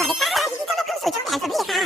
สวัสดีค่ะยินดีต้อนรับเข้าสู่ช่องแอนสวัสดีค่ะ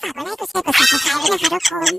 ฝากกดไลค์กดแชร์กด subscribe ด้วยนะคะทุกคน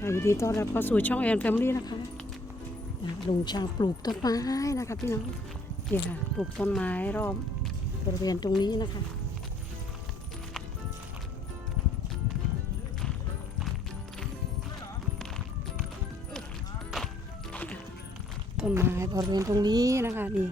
ค่ะยินดีต้อนรับเข้าสู่ช่องแอนแฟมิลี่นะคะลุงช่างปลูกต้นไม้นะคะพี่น้องเนี่ยค่ะปลูกต้นไม้รอบบริเวณตรงนี้นะคะต้นไม้บริเวณตรงนี้นะคะนี่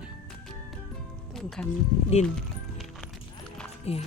ต้นคันดินนี่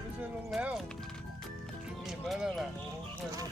ไปช่วยลุงแล้วลุงเห็นแล้วนั่นน่ะช่วยลุ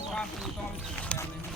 งบ้านคือต้องไปติดแทนเลยนี่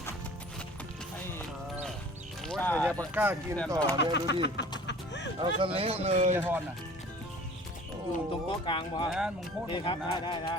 ให้โอ้ยอย่าปากกล้ากินต่อเนี่ยดูดิ เอาสเละเลยยาทอนน่ะตรงโต๊ะกลางบอแอนมงโคตรนี่ครับนะได้ได้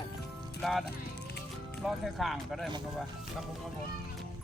ได้ลาดอะรอดแค่ข้างก็ได้มั้งครับว่าครับผมครับผม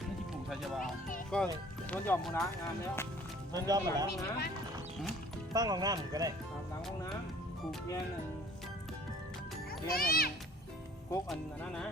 ไม่ที่ปลูกใช้จะว่าเอาก็ต้นยอมมูนะงานแล้วต้นยอมหลังห้องน้ตั้งรองน้ำก็ได้ำหลังห้องน้ำปลูกเรียนอันเรียนอันโกกอันนั้นนะ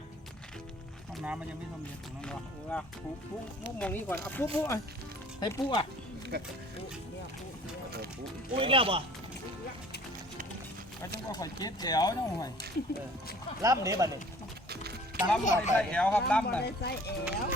ห้องน้ำมันยังไม่สมเด็จตรงนั้นหรอกเวลาปลูกปลูกปลูกมองนี้ก่อนเอาปุ๊บปุ๊บอะให้ปุ๊บอะ อุ้ยแล้วบ่ก็ต้องก็คอยเจ็ดแอวน้องหอยล่ำเด้บัดนี้ล้ำเลยใส่แอวครับล้ำบ่เลยได้ใส่แอว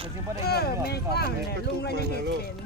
จะที่ไม่ได้เอเงินอแม่กว้างเลยลุงเรายังเห็นเป็น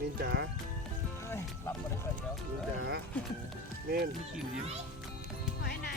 มินจ๋าล้ำไม่ได้ใส่แล้วมินจ๋าเม่นมีขิมยิ้มหอยไหน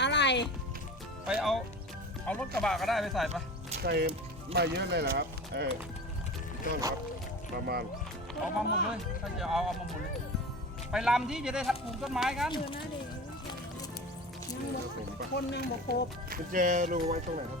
อะไรไปเอา เอารถกระบะก็ได้ไปใส่ปะใส่มาเยอะเลยนะครับ เออต้นครับ ประมาณเอามาหมดเลยถ้าจะเอาเอามาหมดเลย ไปลำที่จะได้ปลูกต้นไม้กันเออนะเด็กนี่ครับผมไปคนยังบ่ครบกุญแจลุงไว้ตรงไหนครับ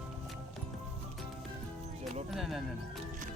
กุญแจรถนั่นนั่นนั่น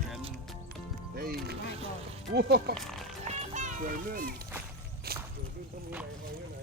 แขนเฮ้ยไม่ก่อนโอ้โหสวยเลื่อนสวยเลื่อนต้องมีไหนหอยอยู่ไหน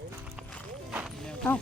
เอ้า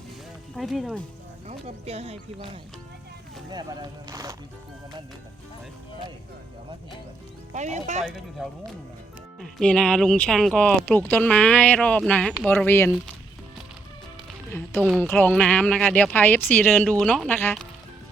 ไปพี่ทำไมเอาก็เปลี่ยนให้พี่ว่าไง แม่มาดูกันนั่นด้วยใช่เดี๋ยวมาถึงไปไป ไปก็อยู่แถวนู้นนะนี่นะลุงช่างก็ปลูกต้นไม้รอบนะบริเวณอ่าตรงคลองน้ำนะคะ เดี๋ยวพาเอฟซีเดินดูเนาะนะคะ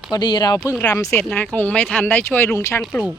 พอดีเราเพิ่งรำเสร็จนะ คงไม่ทันได้ช่วยลุงช่างปลูก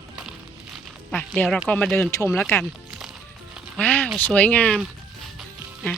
ไปเดี๋ยวเราก็มาเดินชมแล้วกัน ว้าว สวยงามนะ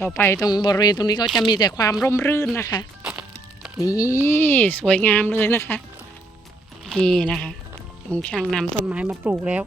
ต่อไปตรงบริเวณตรงนี้ก็จะมีแต่ความร่มรื่นนะคะ นี่สวยงามเลยนะคะ นี่นะคะลุงช่างนำต้นไม้มาปลูกแล้ว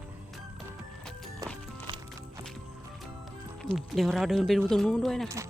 เดี๋ยวเราเดินไปดูตรงนู้นด้วยนะคะ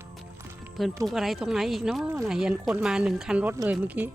เพิ่นปลูกอะไรตรงไหนอีกเนาะนะเห็นคนมาหนึ่งคันรถเลยเมื่อกี้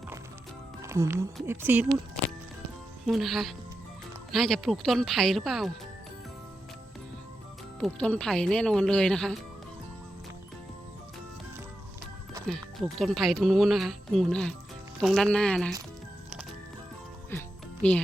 เอฟซีนู่นนู่นนะคะ น่าจะปลูกต้นไผ่หรือเปล่า ปลูกต้นไผ่แน่นอนเลยนะคะ ปลูกต้นไผ่ตรงนู้นนะคะนู่นนะคะตรงด้านหน้านะเนี่ย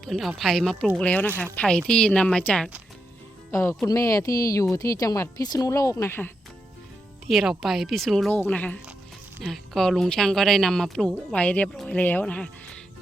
เพิ่นเอาไผ่มาปลูกแล้วนะคะ ไผ่ที่นำมาจากเออคุณแม่ที่อยู่ที่จังหวัดพิษณุโลกนะคะ ที่เราไปพิษณุโลกนะคะนะก็ลุงช่างก็ได้นำมาปลูกไว้เรียบร้อยแล้วนะคะ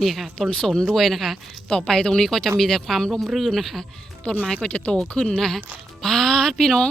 นี่ค่ะต้นสนด้วยนะคะ ต่อไปตรงนี้ก็จะมีแต่ความร่มรื่นนะคะ ต้นไม้ก็จะโตขึ้นนะคะปาดพี่น้อง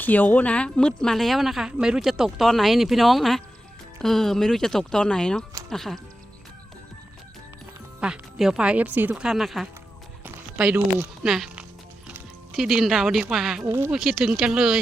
เขียวนะมืดมาแล้วนะคะ ไม่รู้จะตกตอนไหนนี่พี่น้องนะเออ ไม่รู้จะตกตอนไหนเนาะนะคะปะเดี๋ยวพาเอฟซีทุกท่านนะคะ ไปดูนะ ที่ดินเราดีกว่าโอ้คิดถึงจังเลย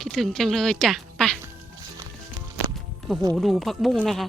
คิดถึงจังเลยจ้ะไปะโอ้โหดูผักบุ้งนะคะ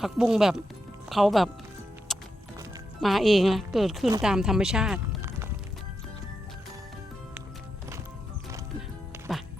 ผักบุ้งแบบเขาแบบมาเองนะเกิดขึ้นตามธรรมชาติ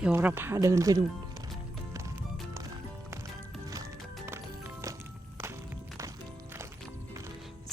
ดี๋ยวเราพาเดินไปดู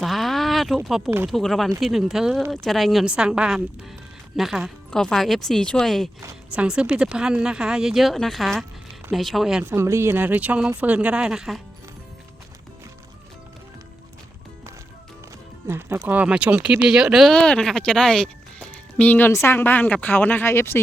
สาธุพ่อปู่ถูกรางวัลที่หนึ่งเธอจะได้เงินสร้างบ้านนะคะ ก็ฝาก FC ช่วยสั่งซื้อผลิตภัณฑ์นะคะ เยอะๆนะคะ ในช่องแอนแฟมิลี่นะ หรือช่องน้องเฟิร์นก็ได้นะคะนะแล้วก็มาชมคลิปเยอะๆเด้อนะคะ จะได้มีเงินสร้างบ้านกับเขานะคะ FC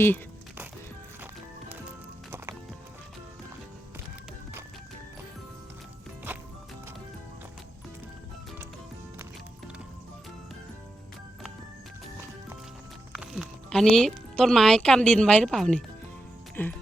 อันนี้ต้นไม้กั้นดินไว้หรือเปล่านี่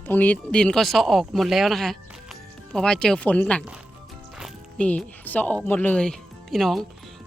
ตรงนี้ดินก็เซาะออกหมดแล้วนะคะ เพราะว่าเจอฝนหนัก นี่เซาะออกหมดเลย พี่น้อง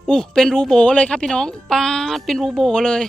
อู้เป็นรูโบเลยครับพี่น้องปาดเป็นรูโบเลย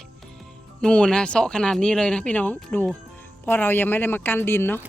นู่นนะเซาะขนาดนี้เลยนะพี่น้องดู เพราะเรายังไม่ได้มากั้นดินเนาะ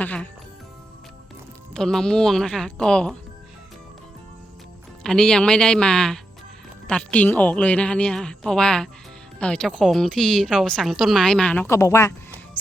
นะคะต้นมะม่วงนะคะ ก็ อันนี้ยังไม่ได้มาตัดกิ่งออกเลยนะคะเนี่ยเพราะว่า เออเจ้าของที่เราสั่งต้นไม้มาเนาะก็บอกว่า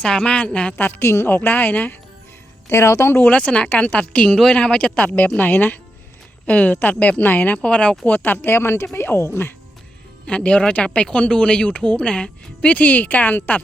สามารถนะตัดกิ่งออกได้นะ แต่เราต้องดูลักษณะการตัดกิ่งด้วยนะคะว่าจะตัดแบบไหนนะเออตัดแบบไหนนะ เพราะว่าเรากลัวตัดแล้วมันจะไม่ออกนะนะเดี๋ยวเราจะไปค้นดูใน YouTube นะคะวิธีการตัด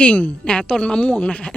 กิ่งนะต้นมะม่วงนะคะ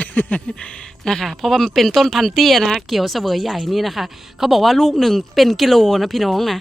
นะคะ เพราะว่ามันเป็นต้นพันธุ์เตี้ยนะคะเกี่ยวเสวยใหญ่นี่นะคะเขาบอกว่าลูกหนึ่งเป็นกิโลนะพี่น้องนะ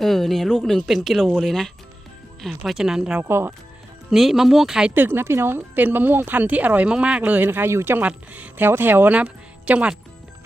เออเนี่ยลูกหนึ่งเป็นกิโลเลยนะ เพราะฉะนั้นเราก็นี่มะม่วงขายตึกนะพี่น้องเป็นมะม่วงพันธุ์ที่อร่อยมากๆเลยนะคะ อยู่จังหวัดแถวแถวๆนะ จังหวัด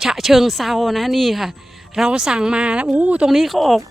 ฉะเชิงเซานะนี่ค่ะ เราสั่งมานะอู้ตรงนี้เขาออก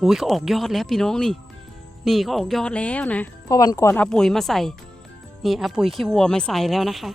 อุ้ยเขาออกยอดแล้วพี่น้องนี่ นี่เขาออกยอดแล้วนะเพราะวันก่อนเอาปุ๋ยมาใส่ นี่เอาปุ๋ยขี้วัวมาใส่แล้วนะคะ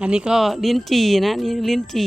อันนี้ก็ลิ้นจีนะนี่ลิ้นจี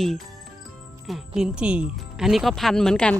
อะลิ้นจี อันนี้ก็พันเหมือนกัน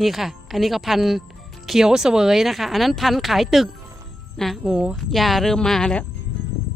นี่ค่ะ อันนี้ก็พันเขียวเสวยนะคะ อันนั้นพันขายตึกนะโอ้ยาเริ่มมาแล้ว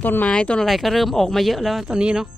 ต้นไม้ต้นอะไรก็เริ่มออกมาเยอะแล้วตอนนี้เนาะ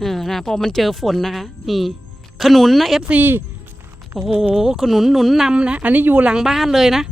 เออนะพอมันเจอฝนนะคะ นี่ ขนุนนะเอฟซีโอ้โหขนุนหนุนนำนะ อันนี้อยู่หลังบ้านเลยนะ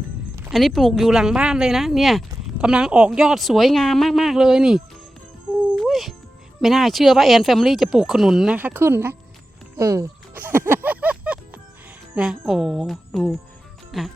อันนี้ปลูกอยู่หลังบ้านเลยนะ เนี่ยกำลังออกยอดสวยงามมากๆเลยนี่อุ้ยไม่น่าเชื่อว่าแอนแฟมิลี่จะปลูกขนุนนะคะขึ้นนะ เออ นะ โอ้ดูนะ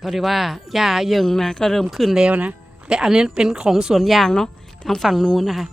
ก็เรียกว่าหญ้าเยิงนะก็เริ่มขึ้นแล้วนะ แต่อันนี้เป็นของสวนยางเนาะทางฝั่งนู้นนะคะ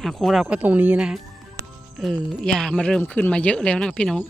อ่าของเราก็ตรงนี้นะคะเออหญ้ามาเริ่มขึ้นมาเยอะแล้วนะพี่น้อง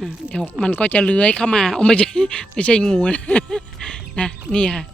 อ่าเดี๋ยวมันก็จะเลื้อยเข้ามาโอ้ไม่ใช่ไม่ใช่งูนะนะนี่ค่ะ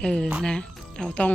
เออนะ เราต้อง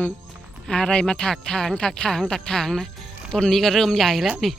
หาอะไรมาถักถางถักถางถักถางนะต้นนี้ก็เริ่มใหญ่แล้วนี่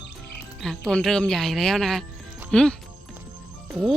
อะต้นเริ่มใหญ่แล้วนะคะหืม โอ้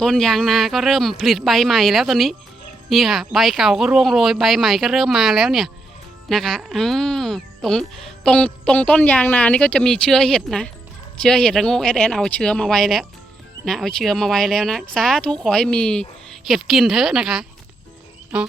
ต้นยางนาก็เริ่มผลิตใบใหม่แล้วตอนนี้ นี่ค่ะ ใบเก่าก็ร่วงโรยใบใหม่ก็เริ่มมาแล้วเนี่ยนะคะเออตรงตรงตรงต้นยางนานี่ก็จะมีเชื้อเห็ดนะ เชื้อเห็ดระโงกแอดแอนเอาเชื้อมาไว้แล้วนะเอาเชื้อมาไว้แล้วนะสาธุขอให้มีเห็ดกินเถอะนะคะเนาะ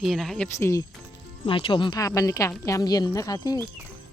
นี่นะคะ FC มาชมภาพบรรยากาศยามเย็นนะคะ ที่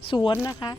สวนนะคะ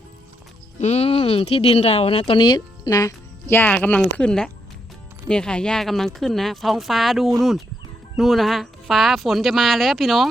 อืมที่ดินเรานะตอนนี้นะหญ้ากำลังขึ้นแล้ว นี่ค่ะหญ้ากำลังขึ้นนะท้องฟ้าดูนู่น นู่นนะคะฟ้าฝนจะมาแล้วพี่น้อง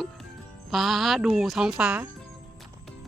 ฟ้าดูท้องฟ้า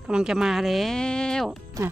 กำลังจะมาแล้วนะ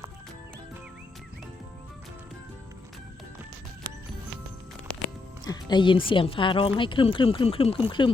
ได้ยินเสียงฟ้าร้องให้ครึมครึมครึมครึมครึมครึม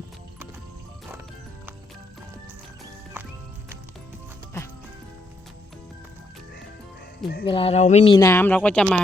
เวลาเราไม่มีน้ำเราก็จะมา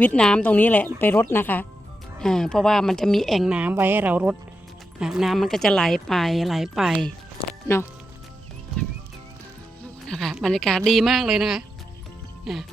วิทน้ำตรงนี้แหละไปรดนะคะ เพราะว่ามันจะมีแอ่งน้ำไว้ให้เรารดน้ำมันก็จะไหลไปไหลไปเนาะนะคะบรรยากาศดีมากเลยนะคะ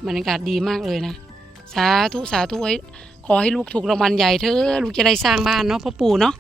บรรยากาศดีมากเลยนะสาธุสาธุไว้ขอให้ลูกถูกรางวัลใหญ่เถอะลูกจะได้สร้างบ้านเนาะพ่อปู่เนาะ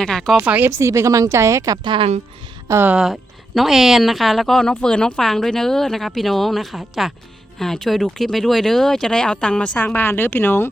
นะคะก็ฝาก FC เป็นกำลังใจให้กับทางน้องแอนนะคะ แล้วก็น้องเฟิร์นน้องฟางด้วยเนอะนะคะ พี่น้องนะคะจ้ะ ช่วยดูคลิปไปด้วยเด้อจะได้เอาตังค์มาสร้างบ้านเด้อพี่น้อง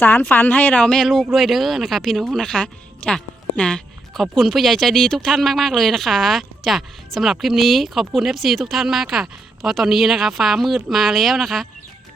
สารฝันให้เราแม่ลูกด้วยเด้อนะคะ พี่น้องนะคะจ้ะนะขอบคุณผู้ใหญ่ใจดีทุกท่านมากๆเลยนะคะจ้ะสำหรับคลิปนี้ขอบคุณ FC ทุกท่านมากค่ะพราะตอนนี้นะคะฟ้ามืดมาแล้วนะคะ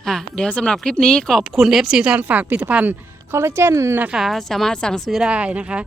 อ่าเดี๋ยวสำหรับคลิปนี้ขอบคุณ FC ท่านฝากผลิตภัณฑ์คอลลาเจนนะคะ สามารถสั่งซื้อได้นะคะ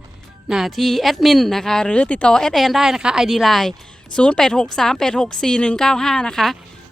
นะที่แอดมินนะคะ หรือติดต่อแอดแอนได้นะคะ ID Line 0863864195 นะคะ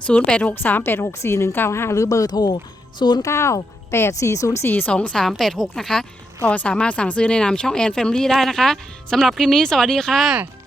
0863864195 หรือเบอร์โทร 0984042386 นะคะ ก็สามารถสั่งซื้อในนามช่องแอนแฟมลี่ได้นะคะสำหรับคลิปนี้สวัสดีค่ะ